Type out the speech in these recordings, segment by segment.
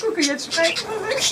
Gucke, jetzt streicht man. Das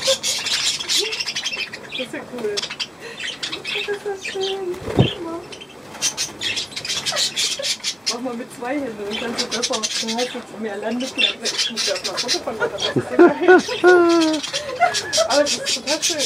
ist ja cool. Das ist ja schön. Guck mal. Mach mal mit zwei Händen und dann so besser. Dann hast du mehr Landeplätze. Ich muss ja erst mal Foto. Das ist ja geil. Aber das ist total schön.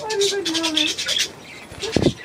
Oh, die sind.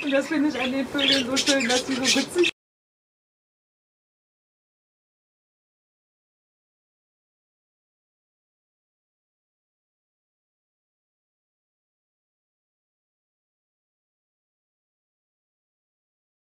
Und das finde ich an den Vögeln so schön, dass die so witzig